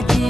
aqui.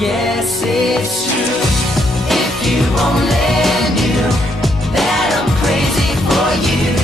Yes, it's true. If you only knew that I'm crazy for you,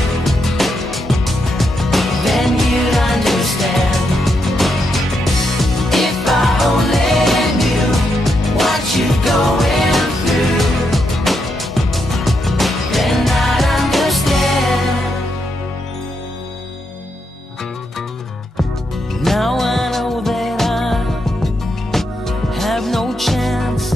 chance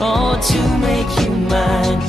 or to make you mine.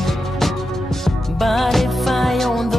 But if I own the.